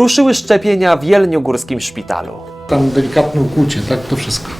Ruszyły szczepienia w Jelniogórskim Szpitalu. Tam delikatne ukłucie, tak, to wszystko.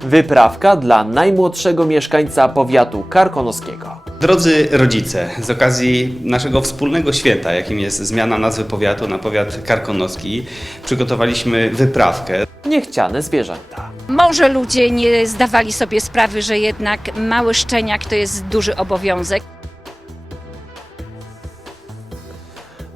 Wyprawka dla najmłodszego mieszkańca powiatu karkonoskiego. Drodzy rodzice, z okazji naszego wspólnego święta, jakim jest zmiana nazwy powiatu na powiat karkonoski, przygotowaliśmy wyprawkę. Niechciane zwierzęta. Może ludzie nie zdawali sobie sprawy, że jednak mały szczeniak to jest duży obowiązek.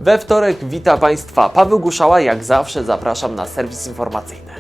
We wtorek wita Państwa Paweł Guszała. Jak zawsze zapraszam na serwis informacyjny.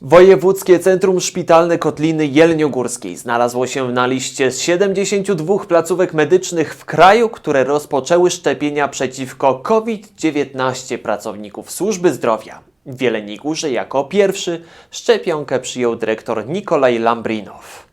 Wojewódzkie Centrum Szpitalne Kotliny Jelniogórskiej znalazło się na liście z 72 placówek medycznych w kraju, które rozpoczęły szczepienia przeciwko COVID-19 pracowników służby zdrowia. W Jeleniej Górze jako pierwszy szczepionkę przyjął dyrektor Nikolaj Lambrinow.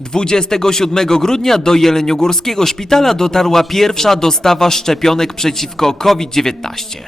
27 grudnia do Jeleniogórskiego Szpitala dotarła pierwsza dostawa szczepionek przeciwko COVID-19.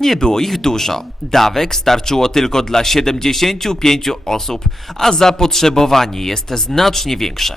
Nie było ich dużo. Dawek starczyło tylko dla 75 osób, a zapotrzebowanie jest znacznie większe.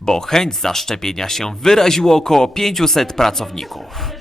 Bo chęć zaszczepienia się wyraziło około 500 pracowników.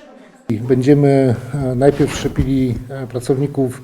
Będziemy e, najpierw szczepili e, pracowników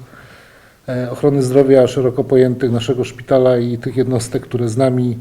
e, ochrony zdrowia szeroko pojętych naszego szpitala i tych jednostek, które z nami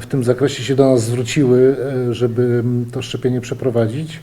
w tym zakresie się do nas zwróciły, e, żeby mm, to szczepienie przeprowadzić.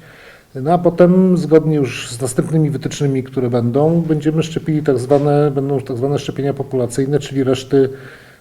No a potem, zgodnie już z następnymi wytycznymi, które będą, będziemy szczepili tak zwane, będą tak zwane szczepienia populacyjne, czyli reszty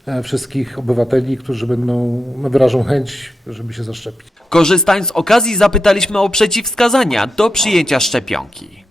e, wszystkich obywateli, którzy będą, no, wyrażą chęć, żeby się zaszczepić. Korzystając z okazji zapytaliśmy o przeciwwskazania do przyjęcia szczepionki.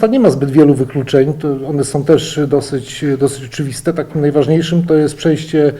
To nie ma zbyt wielu wykluczeń, to one są też dosyć, dosyć oczywiste. Takim najważniejszym to jest przejście e,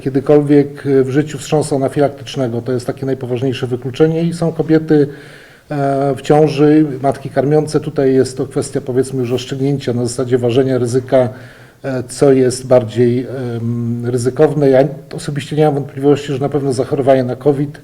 kiedykolwiek w życiu wstrząsu anafilaktycznego. To jest takie najpoważniejsze wykluczenie i są kobiety e, w ciąży, matki karmiące. Tutaj jest to kwestia powiedzmy już rozstrzygnięcia na zasadzie ważenia ryzyka, e, co jest bardziej ryzykowne. Ja osobiście nie mam wątpliwości, że na pewno zachorowanie na COVID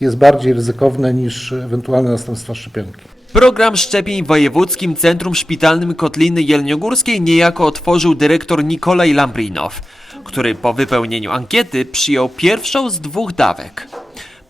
jest bardziej ryzykowne niż ewentualne następstwa szczepionki. Program szczepień w Wojewódzkim Centrum Szpitalnym Kotliny Jelniogórskiej niejako otworzył dyrektor Nikolaj Lambrinow, który po wypełnieniu ankiety przyjął pierwszą z dwóch dawek.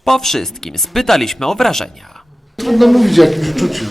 Po wszystkim spytaliśmy o wrażenia. Trudno mówić o jakimś uczuciu.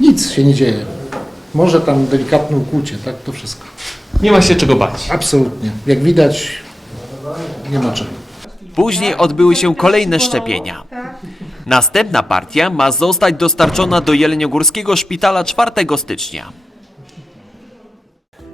Nic się nie dzieje. Może tam delikatne ukłucie, tak? To wszystko. Nie ma się czego bać. Absolutnie. Jak widać, nie ma czego. Później odbyły się kolejne szczepienia. Następna partia ma zostać dostarczona do Jeleniogórskiego Szpitala 4 stycznia.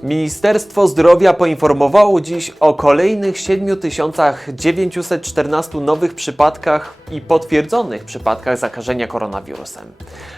Ministerstwo Zdrowia poinformowało dziś o kolejnych 7914 nowych przypadkach i potwierdzonych przypadkach zakażenia koronawirusem.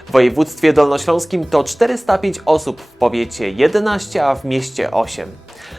W województwie dolnośląskim to 405 osób, w powiecie 11, a w mieście 8.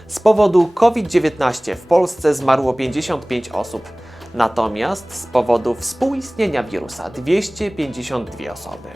Z powodu COVID-19 w Polsce zmarło 55 osób, natomiast z powodu współistnienia wirusa 252 osoby.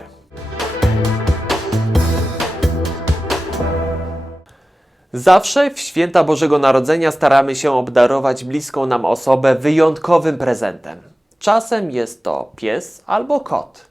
Zawsze w święta Bożego Narodzenia staramy się obdarować bliską nam osobę wyjątkowym prezentem. Czasem jest to pies albo kot.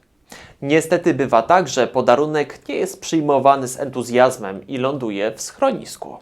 Niestety bywa tak, że podarunek nie jest przyjmowany z entuzjazmem i ląduje w schronisku.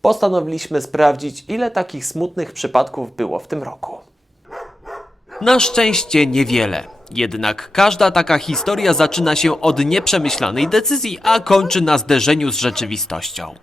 Postanowiliśmy sprawdzić, ile takich smutnych przypadków było w tym roku. Na szczęście niewiele. Jednak każda taka historia zaczyna się od nieprzemyślanej decyzji, a kończy na zderzeniu z rzeczywistością.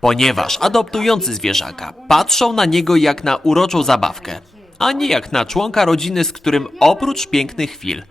Ponieważ adoptujący zwierzaka patrzą na niego jak na uroczą zabawkę, a nie jak na członka rodziny, z którym oprócz pięknych chwil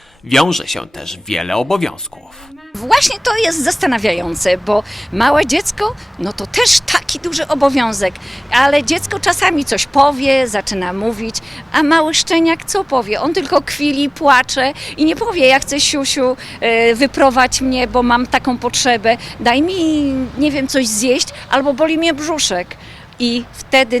wiąże się też wiele obowiązków. Właśnie to jest zastanawiające, bo małe dziecko, no to też taki duży obowiązek, ale dziecko czasami coś powie, zaczyna mówić, a mały szczeniak co powie? On tylko kwili, płacze i nie powie, ja chcę siusiu, e, wyprowadź mnie, bo mam taką potrzebę, daj mi, nie wiem, coś zjeść, albo boli mnie brzuszek. I wtedy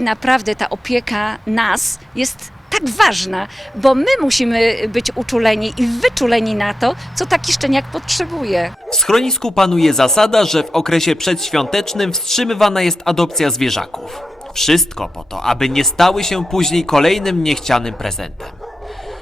naprawdę ta opieka nas jest tak ważna, bo my musimy być uczuleni i wyczuleni na to, co taki szczeniak potrzebuje. W schronisku panuje zasada, że w okresie przedświątecznym wstrzymywana jest adopcja zwierzaków. Wszystko po to, aby nie stały się później kolejnym niechcianym prezentem.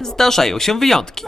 Zdarzają się wyjątki.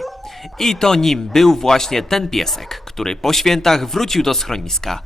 I to nim był właśnie ten piesek, który po świętach wrócił do schroniska.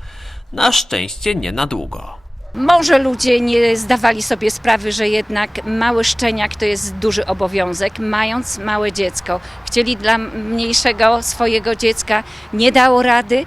Na szczęście nie na długo. Może ludzie nie zdawali sobie sprawy, że jednak mały szczeniak to jest duży obowiązek, mając małe dziecko. Chcieli dla mniejszego swojego dziecka, nie dało rady,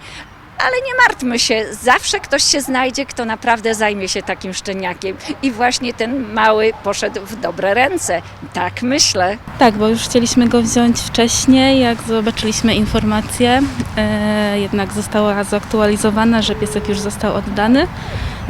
ale nie martwmy się, zawsze ktoś się znajdzie, kto naprawdę zajmie się takim szczeniakiem. I właśnie ten mały poszedł w dobre ręce. Tak myślę. Tak, bo już chcieliśmy go wziąć wcześniej, jak zobaczyliśmy informację, e, jednak została zaktualizowana, że piesek już został oddany.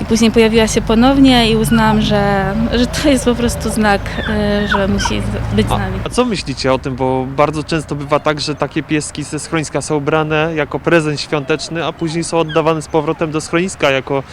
I później pojawiła się ponownie i uznałam, że, że to jest po prostu znak, e, że musi być z nami. A co myślicie o tym? Bo bardzo często bywa tak, że takie pieski ze schroniska są brane jako prezent świąteczny, a później są oddawane z powrotem do schroniska jako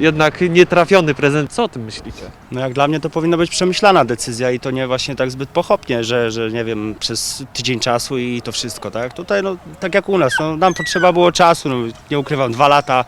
jednak nietrafiony prezent. Co o tym myślicie? No jak dla mnie to powinna być przemyślana decyzja i to nie właśnie tak zbyt pochopnie, że, że nie wiem, przez tydzień czasu i to wszystko, tak? Tutaj no tak jak u nas, no, nam potrzeba było czasu, no, nie ukrywam, dwa lata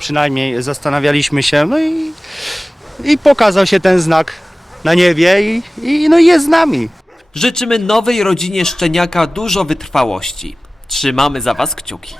przynajmniej zastanawialiśmy się, no i, i pokazał się ten znak na niebie i, i no i jest z nami. Życzymy nowej rodzinie szczeniaka dużo wytrwałości. Trzymamy za Was kciuki.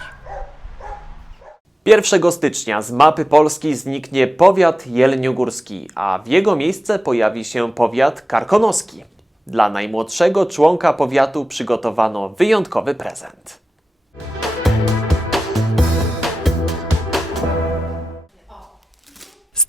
1 stycznia z mapy Polski zniknie powiat jeleniogórski, a w jego miejsce pojawi się powiat karkonoski. Dla najmłodszego członka powiatu przygotowano wyjątkowy prezent.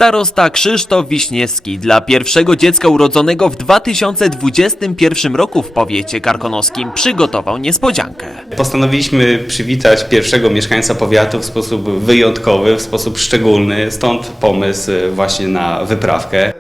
Starosta Krzysztof Wiśniewski dla pierwszego dziecka urodzonego w 2021 roku w powiecie karkonoskim przygotował niespodziankę. Postanowiliśmy przywitać pierwszego mieszkańca powiatu w sposób wyjątkowy, w sposób szczególny, stąd pomysł właśnie na wyprawkę.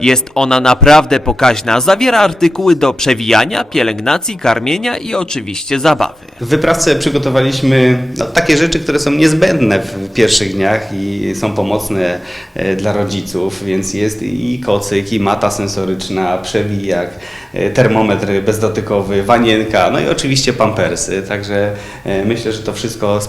Jest ona naprawdę pokaźna, zawiera artykuły do przewijania, pielęgnacji, karmienia i oczywiście zabawy. W wyprawce przygotowaliśmy no, takie rzeczy, które są niezbędne w pierwszych dniach i są pomocne e, dla rodziców, więc jest i kocyk, i mata sensoryczna, przewijak, e, termometr bezdotykowy, wanienka, no i oczywiście pampersy. Także e, myślę, że to wszystko z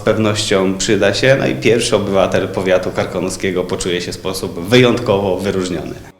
pewnością przyda się. No i pierwszy obywatel powiatu karkonoskiego poczuje się w sposób wyjątkowo wyróżniony.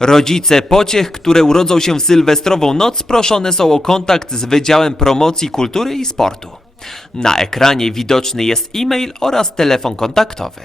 Rodzice pociech, które urodzą się w sylwestrową noc, proszone są o kontakt z Wydziałem Promocji Kultury i Sportu. Na ekranie widoczny jest e-mail oraz telefon kontaktowy.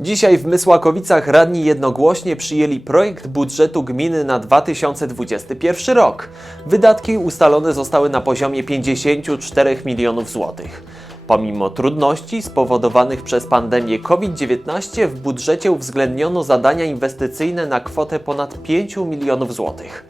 Dzisiaj w Mysłakowicach radni jednogłośnie przyjęli projekt budżetu gminy na 2021 rok. Wydatki ustalone zostały na poziomie 54 milionów złotych. Pomimo trudności spowodowanych przez pandemię COVID-19 w budżecie uwzględniono zadania inwestycyjne na kwotę ponad 5 milionów złotych.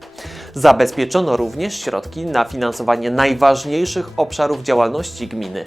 Zabezpieczono również środki na finansowanie najważniejszych obszarów działalności gminy,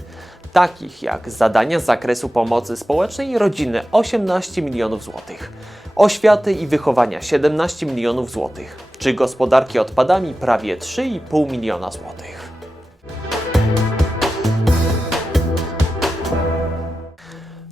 takich jak zadania z zakresu pomocy społecznej i rodziny 18 milionów złotych, oświaty i wychowania 17 milionów złotych, czy gospodarki odpadami prawie 3,5 miliona złotych.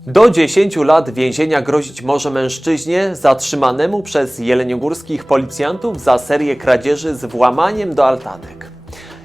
Do 10 lat więzienia grozić może mężczyźnie zatrzymanemu przez jeleniogórskich policjantów za serię kradzieży z włamaniem do altanek.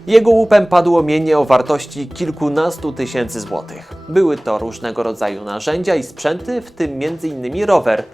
Jego łupem padło mienie o wartości kilkunastu tysięcy złotych. Były to różnego rodzaju narzędzia i sprzęty, w tym m.in. rower.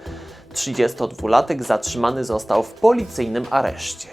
32-latek zatrzymany został w policyjnym areszcie.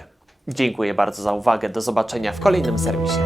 Dziękuję bardzo za uwagę. Do zobaczenia w kolejnym serwisie.